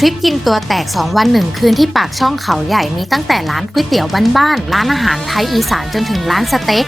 ทริปกินตัวแตก 2 วัน1คืนที่ปากช่องเขาใหญ่มีตั้งแต่ร้านก๋วยเตี๋ยวบ้านๆร้านอาหารไทยอีสานจนถึงร้านสเต็ก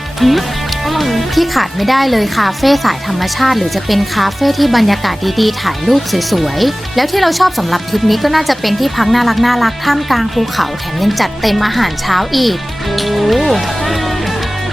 ที่ขาดไม่ได้เลยคาเฟ่สายธรรมชาติ หรือจะเป็นคาเฟ่ที่บรรยากาศดีๆ ถ่ายรูปสวยๆ แล้วที่เราชอบสำหรับทริปนี้ก็น่าจะเป็นที่พักน่ารักน่ารักๆท่ามกลางภูเขาแถมยังจัดเต็มอาหารเช้าอีกโอ้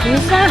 ลิซ่า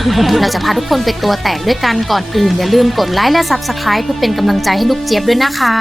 เราจะพาทุกคนไปตัวแตกด้วยกันก่อนอื่น อย่าลืมกดไลค์และ Subscribe เพื่อเป็นกำลังใจให้ลูกเจี๊ยบด้วยนะคะ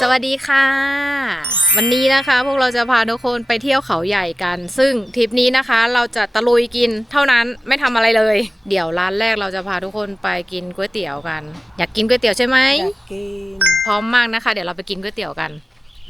สวัสดีค่ะ วันนี้นะคะพวกเราจะพาทุกคนไปเที่ยวเขาใหญ่กัน ซึ่งทริปนี้นะคะเราจะตะลุยกินเท่านั้นไม่ทำอะไรเลย เดี๋ยวร้านแรกเราจะพาทุกคนไปกินก๋วยเตี๋ยวกัน อยากกินก๋วยเตี๋ยวใช่ไหมอยากกินพร้อมมากนะคะ เดี๋ยวเราไปกินก๋วยเตี๋ยวกัน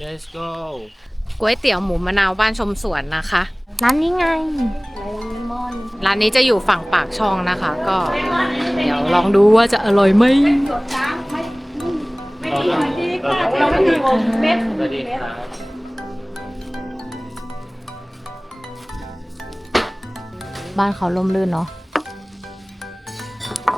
Let's go ก๋วยเตี๋ยวหมูมะนาวบ้านชมสวนนะคะร้านนี้ไงร้านนี้จะอยู่ฝั่งปากช่องนะคะ ก็ เดี๋ยวลองดูว่าจะอร่อยไหม เราไม่มีวงเม็ดสวัสดีครับบ้านเขาลมลื่นเนาะ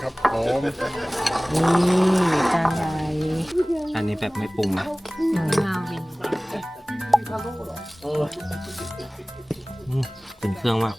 ครับผมนี่จานใหญ่อันนี้แบบไม่ปรุงนะงามวินอืมเป็นเครื่องมาก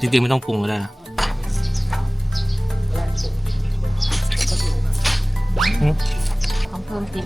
จริงๆไม่ต้องปรุงก็ได้นะอืมต้อง เพิ่มติ๊ก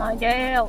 มาแก้ว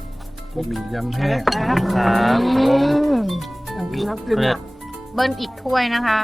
มียำแห้งครับนักกินเลิอะศเบิ้ลอีกถ้วยนะคะ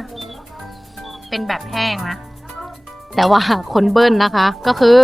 เป็นแบบแห้งนะ แต่ว่าคนเบิ้ลนะคะก็คือ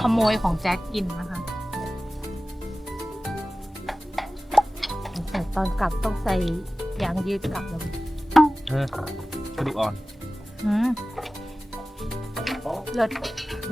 ขโมยของแจ็คกินนะคะแต่ตอนกลับต้องใส่ยางยืดกลับแล้วเออกระดูกอ่อนอืมเลิศ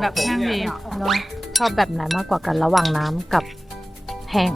แบบแห้งดีอะเนอะชอบแบบไหนมากกว่ากันระหว่างน้ำกับแห้ง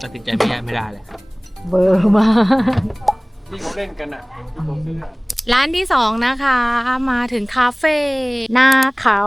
ตัดสินใจไม่ได้ไม่ได้เลย เบอร์มากที่เขาเล่นกันอะ ร้านที่สองนะคะ มาถึงคาเฟ่หน้าเขา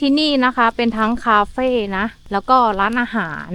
ที่นี่นะคะ เป็นทั้งคาเฟ่นะ แล้วก็ร้านอาหาร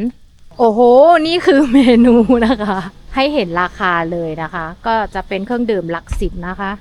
โอ้โห นี่คือเมนูนะคะ ให้เห็นราคาเลยนะคะ ก็จะเป็นเครื่องดื่มหลักสิบนะคะ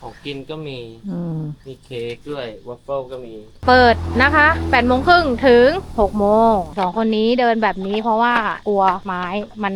ของกินก็มีอืมมีเค้กด้วยวัฟเฟิลก็มี เปิดนะคะ8โมงครึ่งถึง6โมงสองคนนี้เดินแบบนี้เพราะว่ากลัวไม้มัน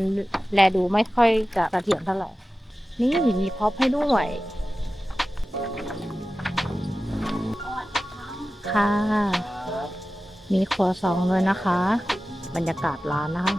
แลดูไม่ค่อยจะเสถียรเท่าไหร่ นี่มีพ็อปให้ด้วย ค่ะ มีครัวซองด้วยนะคะ บรรยากาศร้านนะคะ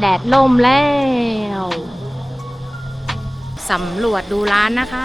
แดดล่มแล้วสำรวจดูร้านนะคะ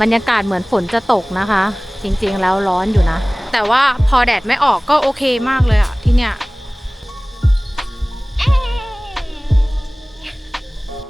บรรยากาศเหมือนฝนจะตกนะคะ จริงๆแล้วร้อนอยู่นะ แต่ว่าพอแดดไม่ออกก็โอเคมากเลยอะที่เนี่ย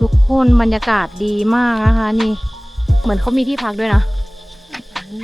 ทุกคนบรรยากาศดีมากนะคะ นี่ เหมือนเขามีที่พักด้วยนะ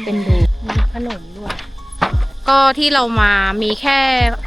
เป็นดูมีขนมด้วย ก็ที่เรามามีแค่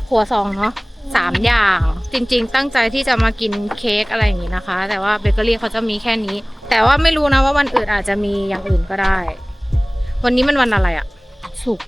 ครัวซองเนาะสามอย่าง จริง ๆ ตั้งใจที่จะมากินเค้กอะไรอย่างงี้นะคะ แต่ว่าเบเกอรี่เขาจะมีแค่นี้ แต่ว่าไม่รู้นะว่าวันอื่นอาจจะมีอย่างอื่นก็ได้ วันนี้มันวันอะไรอะศุกร์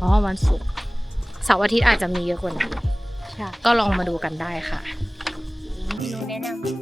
อ๋อวันศุกร์เสาร์อาทิตย์อาจจะมีเยอะกว่านี้ใช่ก็ลองมาดูกันได้ค่ะเมนูแนะนำของ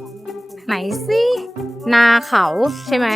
ไหนสินาเขาใช่ไหม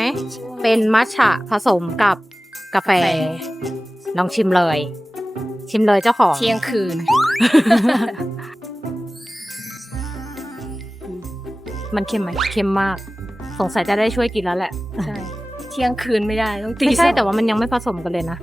เป็นมัทฉะผสมกับกาแฟ ลองชิมเลย ชิมเลยเจ้าของ เที่ยงคืน มันเค็มไหมเค็มมาก สงสัยจะได้ช่วยกินแล้วแหละ ใช่ เที่ยงคืนไม่ได้ต้องตีไม่ใช่สองแต่ว่ามันยังไม่ผสมกันเลยนะ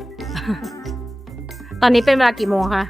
ตอนนี้เป็นเวลากี่โมงคะ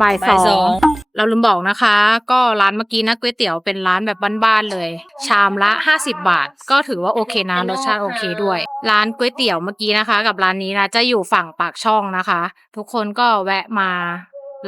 บ่ายสบ่ายสออง ง เราลืมบอกนะคะ ก็ร้านเมื่อกี้นะก๋วยเตี๋ยวเป็นร้านแบบบ้านๆเลย ชามละ 50 บาท ก็ถือว่าโอเคนะรสชาติโอเคด้วย ร้านก๋วยเตี๋ยวเมื่อกี้นะคะ กับร้านนี้นะจะอยู่ฝั่งปากช่องนะคะ ทุกคนก็แวะมา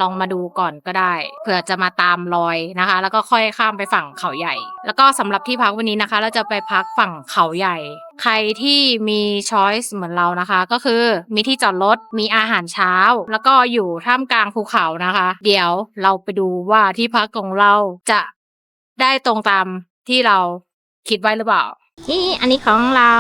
ลองมาดูก่อนก็ได้เผื่อจะมาตามรอยนะคะ แล้วก็ค่อยข้ามไปฝั่งเขาใหญ่ แล้วก็สำหรับที่พักวันนี้นะคะ เราจะไปพักฝั่งเขาใหญ่ ใครที่มีช้อยส์เหมือนเรานะคะ ก็คือมีที่จอดรถมีอาหารเช้า แล้วก็อยู่ท่ามกลางภูเขานะคะ เดี๋ยวเราไปดูว่าที่พักของเราจะได้ตรงตามที่เราคิดไว้หรือเปล่านี่อันนี้ของเรา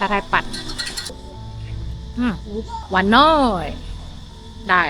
อะไรปัด อืมหวานน้อย ได้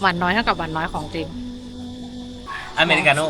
หวานน้อยเท่ากับหวานน้อยของจริง อเมริกาโน่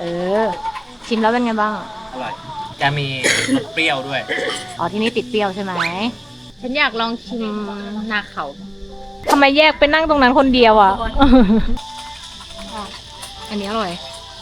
เออ ชิมแล้วเป็นไงบ้าง อร่อยจะมีเปรี้ยวด้วย อ๋อที่นี่ติดเปรี้ยวใช่ไหมฉันอยากลองชิมนาเขาทำไมแยกไปนั่งตรงนั้นคนเดียวอะ อันนี้อร่อย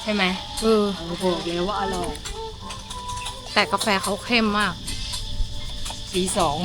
ใช่ไหมเออบอกเลยว่าอร่อย แต่กาแฟเขาเข้มมาก สีสอง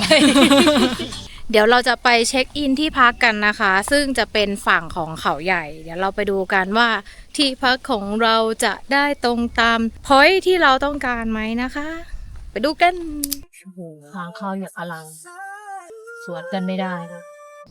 เดี๋ยวเราจะไปเช็คอินที่พักกันนะคะ ซึ่งจะเป็นฝั่งของเขาใหญ่ เดี๋ยวเราไปดูกันว่าที่พักของเราจะได้ตรงตามพอยที่เราต้องการไหมนะคะ ไปดูกันทางเข้าอย่างอลัง สวนกันไม่ได้นะ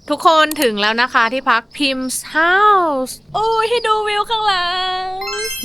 ทุกคนถึงแล้วนะคะที่พักพิมพ์ House โอ้ยให้ดูวิวข้างหลัง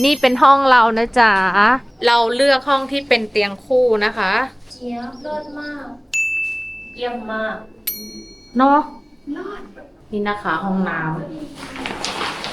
นี่เป็นห้องเรานะจ๊ะ เราเลือกห้องที่เป็นเตียงคู่นะคะ เชียบเลิศมาก เยี่ยมมาก เนาะนี่นะคะห้องน้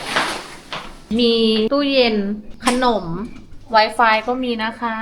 ำมีตู้เย็นขนม Wi-Fi ก็มีนะคะ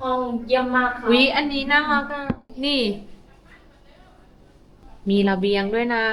ห้องเยี่ยมมากค่ะวิอันนี้น่ารักอะนี่ มีระเบียงด้วยนะ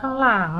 ข้างหลัง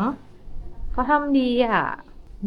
เขาทำดีอะ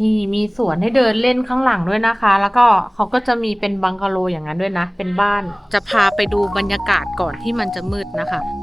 นี่มีสวนให้เดินเล่นข้างหลังด้วยนะคะ แล้วก็เขาก็จะมีเป็นบังกะโลอย่างนั้นด้วยนะ เป็นบ้าน จะพาไปดูบรรยากาศก่อนที่มันจะมืดนะคะโอ้ย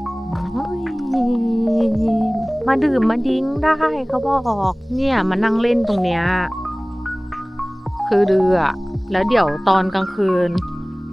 มาดื่มมาดิ้งได้เขาบอก เนี่ยมานั่งเล่นตรงเนี้ยคือเดือแล้วเดี๋ยวตอนกลางคืน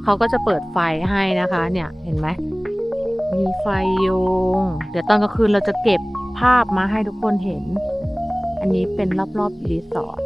เขาก็จะเปิดไฟให้นะคะ เนี่ยเห็นไหมมีไฟโยง เดี๋ยวตอนกลางคืนเราจะเก็บภาพมาให้ทุกคนเห็น อันนี้เป็นรอบๆรีสอร์ท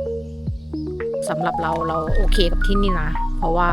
สำหรับเราเราโอเคกับที่นี่นะ เพราะว่า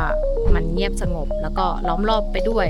มันเงียบสงบแล้วก็ล้อมรอบไปด้วย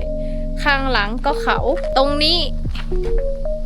ข้างหลังก็เขา ตรงนี้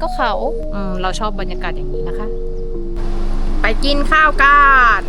ก็เขาอืมเราชอบบรรยากาศอย่างนี้นะคะ ไปกินข้าวกัน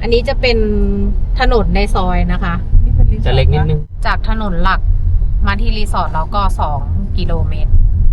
อันนี้จะเป็นถนนในซอยนะคะ จะเล็กนิดนึง จากถนนหลักมาที่รีสอร์ทเราก็2กิโลเมตร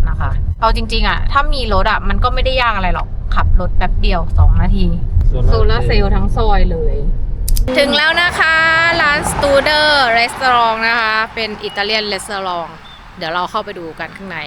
นะคะ เอาจริง ๆ อะ ถ้ามีรถอะ มันก็ไม่ได้ยากอะไรหรอก ขับรถแป๊บเดียว2นาที โซลาร์เซลล์ทั้งซอยเลย ถึงแล้วนะคะ ร้านสตูเดอร์รีสอร์ทนะคะ เป็นอิตาเลียนรีสอร์ทเดี๋ยวเราเข้าไปดูกันข้างใน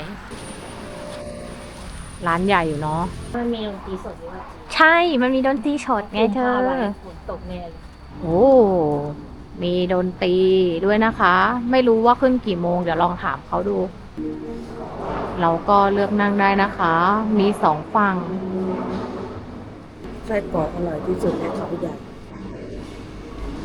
ร้านใหญ่อยู่เนาะมันมีดนตรีสดด้วยใช่ มันมีดนตรีสดไงเธอฝนตกแน่เลยโอ้มีดนตรีด้วยนะคะ ไม่รู้ว่าขึ้นกี่โมง เดี๋ยวลองถามเขาดู เราก็เลือกนั่งได้นะคะ มีสองฝั่งไส้กรอกอร่อยที่สุดในเขาใหญ่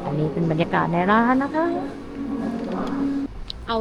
อันนี้เป็นบรรยากาศในร้านนะคะ เอา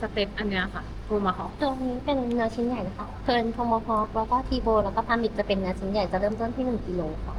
สเต็ปอันเนี้ยค่ะปูมาขอตรงนี้เป็นเนื้อชิ้นใหญ่นะคะเพลินโทโมฮอคแล้วก็ทีโบ แล้วก็พามิกจะเป็นเนื้อชิ้นใหญ่จะเริ่มต้นที่1กิโลค่ะ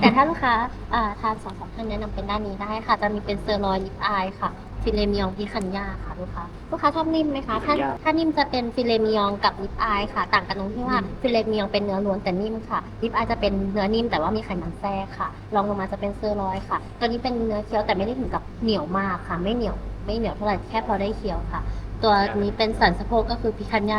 แต่ถ้าลูกค้าอ่าทานสองสามท่านแนะนำเป็นด้านนี้ได้ค่ะ จะมีเป็นเซอร์ลอยลิปอายค่ะ ฟิเลมิยองพิคันย่าค่ะลูกค้าลูกค้าชอบนิ่มไหมคะถ้าถ้านิ่มจะเป็นฟิเลมิยองกับลิปอายค่ะ ต่างกันตรงที่ว่าฟิเลมิยองเป็นเนื้อล้วนแต่นิ่มค่ะลิปอายจะเป็นเนื้อนิ่มแต่ว่ามีไขมันแทรกค่ะรองลงมาจะเป็นเซอร์ลอยค่ะ ตัวนี้เป็นเนื้อเคี้ยวแต่ไม่ได้ถึงกับเหนียวมากค่ะ ไม่เหนียวไม่เหนียวเท่าไหร่แค่พอได้เคี้ยวค่ะ ตัวนี้เป็นสันสะโพกก็คือพิคันย่า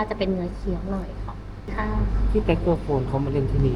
จะเป็นเนื้อเคี้ยวหน่อยค่ะค่ะที่แจ็คโกโฟนเขามาเล่นที่นี่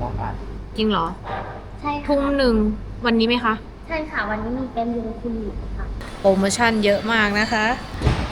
มองอ่านจริงเหรอ ใช่ค่ะทุ่มหนึ่งวันนี้ไหมคะ ใช่ค่ะ วันนี้มีเป็นยูนิคุณอยู่ค่ะ โปรโมชั่นเยอะมากนะคะ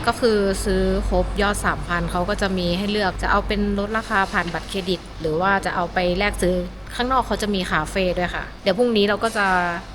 ก็คือซื้อครบยอด 3,000เขาก็จะมีให้เลือกจะเอาเป็นลดราคาผ่านบัตรเครดิต หรือว่าจะเอาไปแลกซื้อข้างนอกเขาจะมีคาเฟ่ด้วยค่ะ เดี๋ยวพรุ่งนี้เราก็จะ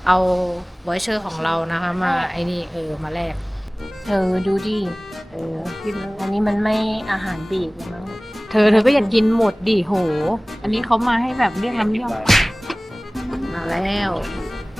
เอาไวเชอร์ของเรานะคะมาไอ้นี่เออมาแลกเธอดูดิเอออันนี้มันไม่อาหารบีบเลยมั้งเธอเธอก็อยากกินหมดดิโห อันนี้เขามาให้แบบเรียกน้ำเรียกมาแล้ว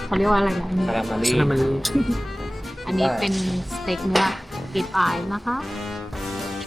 เขาเรียกว่าอะไรนะคารามารีมัน อันนี้เป็นสเต็กเนื้อติดอายนะคะ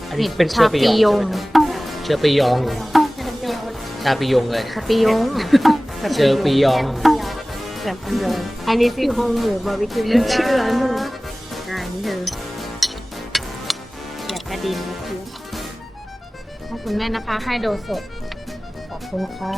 อันนี้เป็นเชื้อปียองเชื้อปียองชาปียงเลยชาปิยงเชื้อปียองแบบเดียวอันนี้ซี่โครงหมูบาร์บีคิวชื่อร้านหนูอ่านี่เธออยากกระดินนะคือขอบคุณแม่นะคะ ให้โดสดขอบคุณค่ะ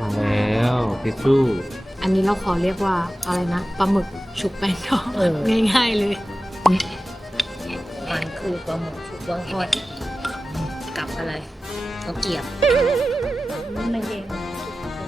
มาแล้วพิซซู อันนี้เราขอเรียกว่าอะไรนะปลาหมึกชุบแป้งทอดเออ ง่าย ๆเลย มันคือปลาหมึกชุบว่างทอดกับอะไรก็เกียบไม่เอง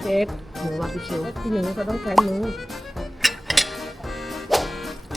เชฟหมูบาร์บีคิวที่หนึ่งเขาต้องใช้มือ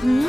อืม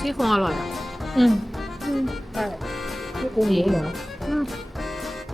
ซี่โครงอร่อยอะ อืมใช่ที่ปรุงหมูเหรออืม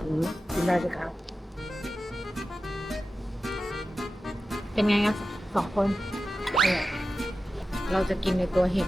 อืมกินได้สิครับ เป็นไงกันสองคนเออเราจะกินในตัวเห็ด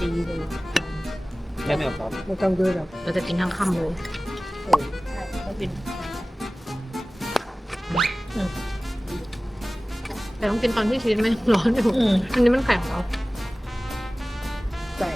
ดีเลยแค่เดียวครับไม่ต้องด้วยหรอกเราจะกินทั้งคำเลยโอ้ใช่ไม่เป็นแต่ต้องกินตอนที่ชีสไม่ร้อนอยู่อืมอันนี้มันแข็งแล้วใช่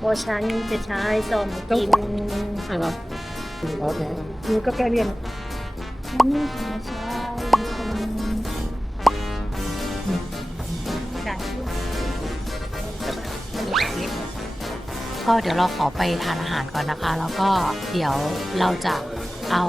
โมชันจะใช้ส้มต้องกินอร่อยโอเคมือก็แก้เลี่ยน ก็เดี๋ยวเราขอไปทานอาหารก่อนนะคะ แล้วก็เดี๋ยวเราจะเอา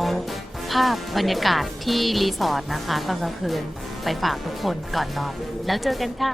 ภาพบรรยากาศที่รีสอร์ทนะคะตอนกลางคืนไปฝากทุกคนก่อนนอน แล้วเจอกันค่ะ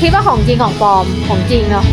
คิดว่าของจริงของปลอมของจริงเนาะ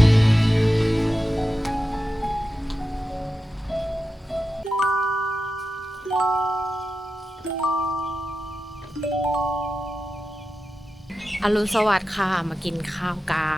อรุณสวัสดิ์ค่ะมากินข้าวกา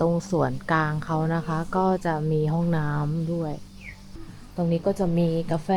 ตรงส่วนกลางเขานะคะ ก็จะมีห้องน้ำด้วย ตรงนี้ก็จะมีกาแฟ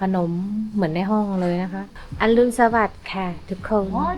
ขนมเหมือนในห้องเลยนะคะอรุณสวัสดิ์ค่ะ ทุกคน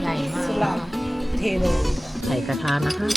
ใหญ่มากเทเลใส่กระทะนะคะ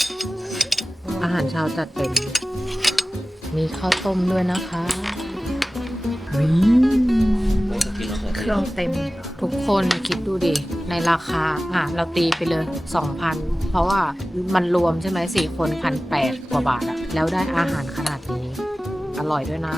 อาหารเช้าจัดเต็ม มีข้าวต้มด้วยนะคะ เครื่องเต็ม ทุกคนคิดดูดิ ในราคา อะ เราตีไปเลย 2,000 เพราะว่ามันรวมใช่ไหมสี่คนพันแปดกว่าบาทอะแล้วได้อาหารขนาดนี้ อร่อยด้วยนะ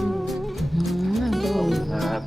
อื้อหือครับ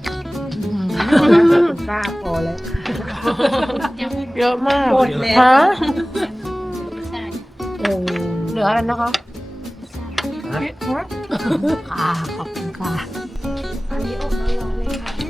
ป้าพอแล้ว เยอะมากหมดแล้ว ฮะโอ้เหลืออะไรนะคะ ค่ะขอบคุณค่ะ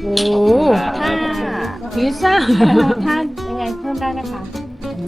โหถ้าพิซซ่าถ้ายังไงเพิ่มได้นะคะ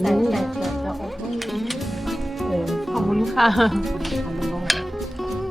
แต่แต่แต่จะอบไม่มีขอบคุณค่ะ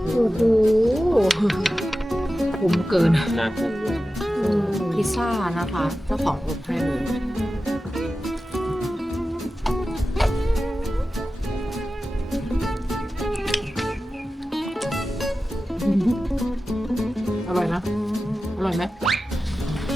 โอ้โหคุ้มเกินนาคุกพิซซ่านะคะเจ้าของอบให้เลยอร่อยนะอร่อยไหม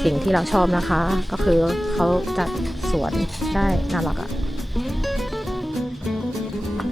สิ่งที่เราชอบนะคะ ก็คือเขาจัดสวนได้น่ารักอะ่ะ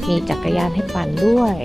มีจักรยานให้ปั่นด้วย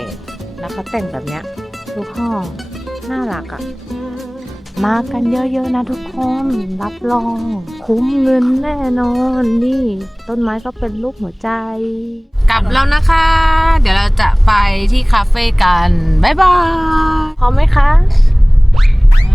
แล้วเขาแต่งแบบเนี้ยทุกห้องน่ารักอะ่ะ มากันเยอะๆนะทุกคน รับรอง คุ้มเงินแน่นอน นี่ ต้นไม้ก็เป็นรูปหัวใจ กลับแล้วนะคะ เดี๋ยวเราจะไปที่คาเฟ่กัน บ๊ายบาย พร้อมไหมคะ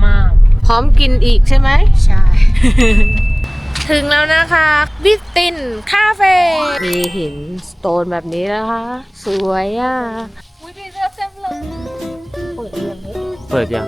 มาก พร้อมกินอีกใช่ไหม ใช่ ถึงแล้วนะคะบิสตินคาเฟ่ มีหินสโตนแบบนี้นะคะ สวยอะเปิดยัง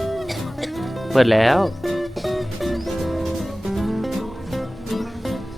เปิดแล้ว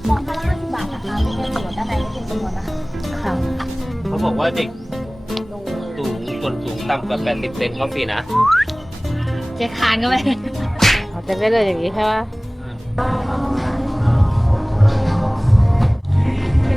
มองพันละห้าสิบบาทนะคะไม่เป็นส่วนด้านในไม่เป็นจำนวนนะคะค่ะเขาบอกว่าเด็กสูงส่วนสูงต่ำกว่า 80เซนก็ฟรีนะ เจะคานก็ไป เอาจะได้เลยอย่างนี้ใช่ไหม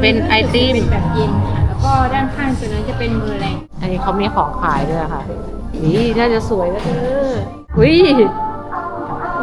เป็นไอติมแบบเย็นค่ะแล้วก็ด้านข้างตัวนั้นจะเป็นมือแรงอันนี้เขามีของขายด้วยค่ะ นี่น่าจะสวยก็เธอวิ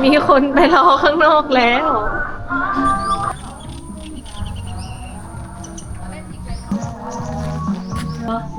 มีคนไปรอข้างนอกแล้ว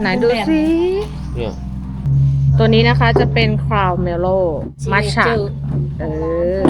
ไหนดูสิเนี่ย ตัวนี้นะคะจะเป็นคราวเมโลมัชชะเออ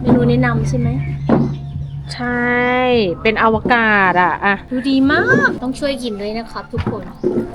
เมนูแนะนำใช่ไหมใช่ เป็นอวกาศอะอะดูดีมาก ต้องช่วยกินด้วยนะครับทุกคน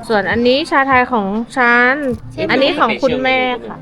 ส่วนอันนี้ชาไทยของฉันใช่ไหมอันนี้ของคุณแม่ค่ะ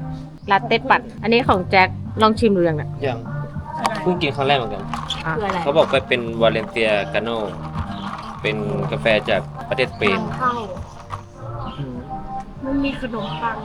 ลาเต้ปั่น อันนี้ของแจ็ค ลองชิมดูยังเนี่ยยังเพิ่งกินครั้งแรกเหมือนกันอะคืออะไรเขาบอกไปเป็นวาเลนเซียกาโน เป็นกาแฟจากประเทศสเปนเข้า มันมีขนมปัง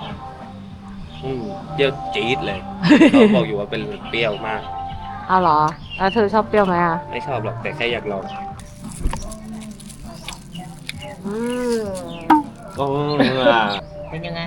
อืมเปรี้ยวจี๊ดเลยเขาบอกอยู่ว่าเป็นเปรี้ยวมาก เอาเหรอ แล้วเธอชอบเปรี้ยวไหมอะ ไม่ชอบหรอกแต่แค่อยากลองอืมโอ้เป็นยังไง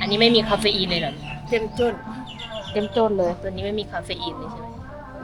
อันนี้ไม่มีคาเฟอีนเลยเหรอเจ้มจนเต็มจนเลย ตัวนี้ไม่มีคาเฟอีนเลยใช่ไหม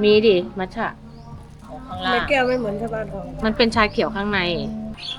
มีดิ มัทฉะของข้างล่าไม่งแก้วไม่เหมือนชาวบ้านของมันเป็นชาเขียวข้างใน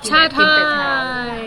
ชาไทกินแต่ชาย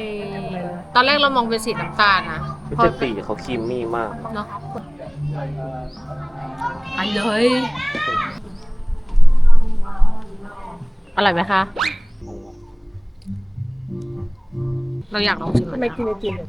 ตอนแรกเรามองเป็นสีน้ำตาลนะมันจะสีเขาครีมมี่มาก เนาะอันเลยอร่อยไหมคะ เราอยากลองชิมทำไมกินไอติมอะ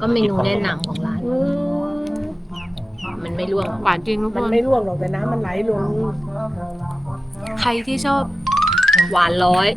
ก็เมนูแนะนำของร้าน อืมมันไม่ร่วงหวานจริงทุกคมันน ไม่ร่วงหรอกแต่น้ำมันไหลลง ใครที่ชอบ หวานร้อย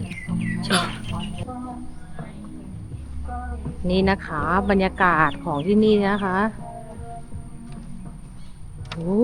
นี่นะคะ บรรยากาศของที่นี่นะคะโอ้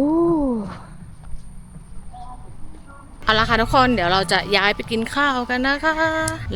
เอาละค่ะทุกคนเดี๋ยวเราจะย้ายไปกินข้าวกันนะคะ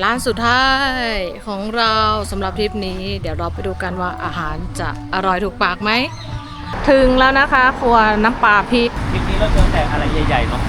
ร้านสุดท้ายของเราสำหรับทริปนี้ เดี๋ยวเราไปดูกันว่าอาหารจะอร่อยถูกปากไหม ถึงแล้วนะคะ ครัวน้ำปลาพริกคลิปนี้เราเจอแต่อะไรใหญ่ๆเนาะ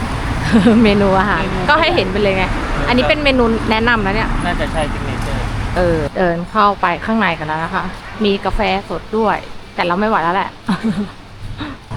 เมนูอาหารก็ให้เห็นไปเลยไง อันนี้เป็นเมนูแนะนำนะเนี่ย น่าจะใช่ซิกเนเจอร์เออ เดินเข้าไปข้างในกันแล้วนะคะ มีกาแฟสดด้วย แต่เราไม่ไหวแล้วแหละ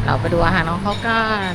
เราไปดูอาหารของเขากัน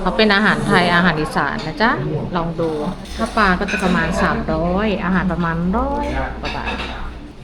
เขาเป็นอาหารไทยอาหารอีสานนะจ๊ะ ลองดู ถ้าปลาก็จะประมาณ 300 อาหารประมาณร้อยกว่าบาท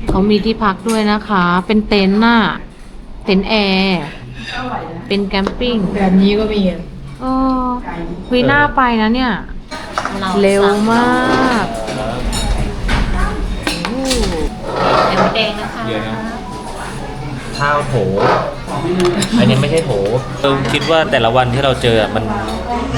เขามีที่พักด้วยนะคะ เป็นเต็นท์น่ะ เต็นท์แอร์ เป็นแคมปิ้ง แบบนี้ก็มี เออคุยหน้าไปนะเนี่ย เร็วมากแต่ไม่แดงนะคะข้าวโถ อันนี้ไม่ใช่โถเออคิดว่าแต่ละวันที่เราเจอมัน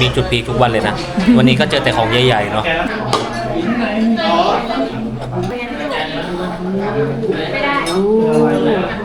มีจุดพีคทุกวันเลยนะ วันนี้ก็เจอแต่ของใหญ่ๆเนาะม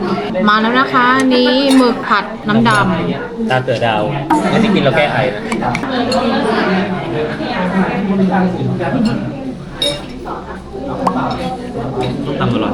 าแล้วนะคะอันนี้หมึกผัดน้ำดตาเตือดาวอันที่กินเราแก้ไอนะต้องตำอร่อย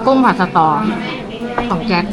ำกุ้งผัดสตอของแจ็ค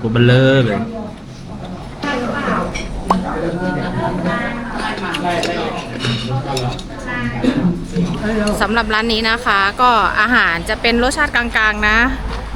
ตัวเบลเลอร์เลย สำหรับร้านนี้นะคะ ก็อาหารจะเป็นรสชาติกลางๆนะ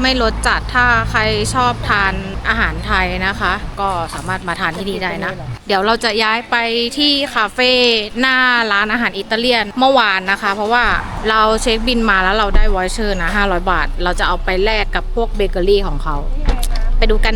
ไม่รสจัดถ้าใครชอบทานอาหารไทยนะคะ ก็สามารถมาทานที่นี่ได้นะ เดี๋ยวเราจะย้ายไปที่คาเฟ่หน้าร้านอาหารอิตาเลียนเมื่อวานนะคะ เพราะว่าเราเช็คบินมาแล้วเราได้วอยเชอร์นะ 500 บาท เราจะเอาไปแลกกับพวกเบเกอรี่ของเขา ไปดูกัน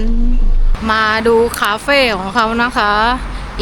มาดูคาเฟ่ของเขานะคะ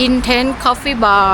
Intense Coffee Bar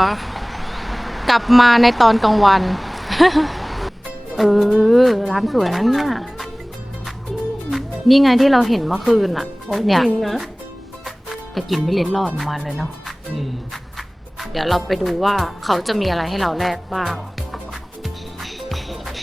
กลับมาในตอนกลางวัน เออ ร้านสวยนะเนี่ย นี่ไงที่เราเห็นเมื่อคืนอะของจเนี่ยริงนะแต่กลินไม่เล็ดลอดออกมาเลยเนาะ เดี๋ยวเราไปดูว่าเขาจะมีอะไรให้เราแลกบ้าง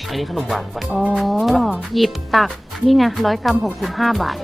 อันนี้ขนมหวานปะอ๋อ หยิบตัก นี่ไงร้อยกรัมหกสิบห้าบาท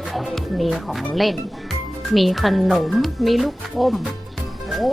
มีของเล่น มีขนม มีลูกอม โอ้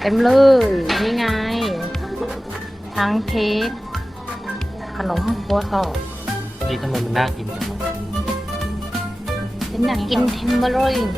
เต็มเลย นี่ไง ทั้งเค้กขนมโคตรอันนี้ทำไมมันน่ากินจังวะฉันอยากกินเทมเบอริน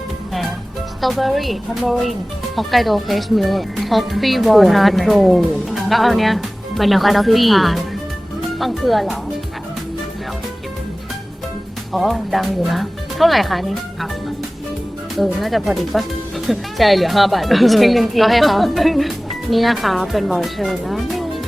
สตรอเบอรี่เทมเบอรินฮอกไกโดเฟสมิลคอฟฟี่วอลนัทโรลแล้วเอาเนี้ยบานาคอฟฟี่ปังเกลือเหรอ อ๋อ ดังอยู่นะ เท่าไหร่คะนี่ เออ น่าจะพอดีปะ ใช่เหลือห้าบาทเช็คเงินกินก็ให้เขานี่นะคะเป็นบอลเชอร์นะ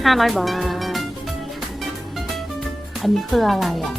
ห้าร้อยบาท อันนี้คืออะไรอะ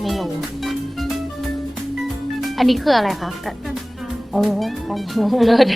ไม่รู้ อันนี้คืออะไรคะกันโอ้กันเลิศ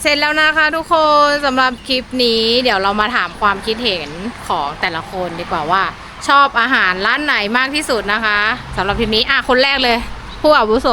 เสร็จแล้วนะคะทุกคนสำหรับคลิปนี้เดี๋ยวเรามาถามความคิดเห็นของแต่ละคนดีกว่าว่า ชอบอาหารร้านไหนมากที่สุดนะคะสำหรับคลิปนี้อะคนแรกเลย ผู้อาวุโส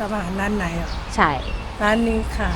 สบานร้านไหนอะใช่ ร้านนี้ค่ะ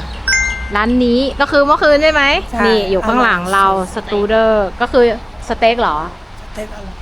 ร้านนี้ก็คือเมื่อคืนใช่ไหมใช่นี่อยู่ข้างหลังเราอร่อย สตูเดอร์ก็คือสเต็กเหรอเต็กอร่อย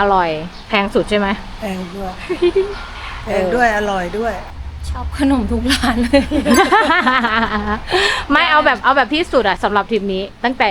อร่อย แพงสุดใช่ไหม แพงด้วยแพงด้วยอร่อยด้วย ชอบขนมทุกร้านเลย ไม่เอาแบบเอาแบบที่สุดอะสำหรับทีมนี้ ตั้งแต่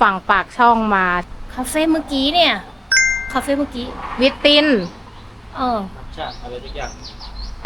ฝั่งปากช่องมาคาเฟ่เมื่อกี้เนี่ย คาเฟ่เมื่อกี้ วิตติน เออใช่อะไรทุกอย่างไอ้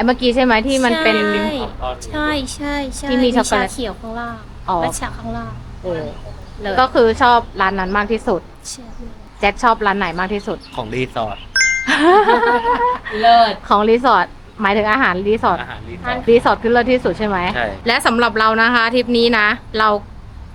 เมื่อกี้ใช่ไหมที่มันเป็น ใช่ใช่ใช่ใช่ที่มีช็อกโกแลตชาเขียวข้างล่างอ๋อ และชาข้างล่างเออเลยก็คือชอบร้านนั้นมากที่สุดแจ็คชอบร้านไหนมากที่สุด ของรีสอร์ทเลิศ ของรีสอร์ทหมายถึงอาหารรีสอร์ทอาหารรีสอร์ท รีสอร์ทคือเลิศที่สุดใช่ไหมใช่ และสำหรับเรานะคะทริปนี้นะ เรา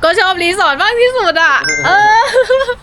ก็ชอบรีสอร์ทมากที่สุดอะ เออ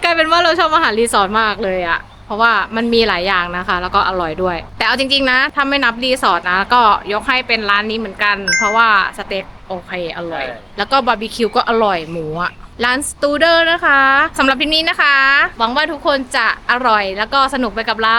กลายเป็นว่าเราชอบอาหารรีสอร์ทมากเลยอะเพ ราะว่ามันมีหลายอย่างนะคะ แล้วก็อร่อยด้วย แต่เอาจริงๆนะถ้าไม่นับรีสอร์ทนะ ก็ยกให้เป็นร้านนี้เหมือนกัน เพราะว่าสเต็กโอเคอร่อยใช่แล้วก็บาร์บีคิวก็อร่อยหมูอะร้านสตูเดอร์นะคะสำหรับทริปนี้นะคะ หวังว่าทุกคนจะอร่อยแล้วก็สนุกไปกับเรา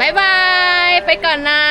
บ๊ายบาย ไปก่อนนะ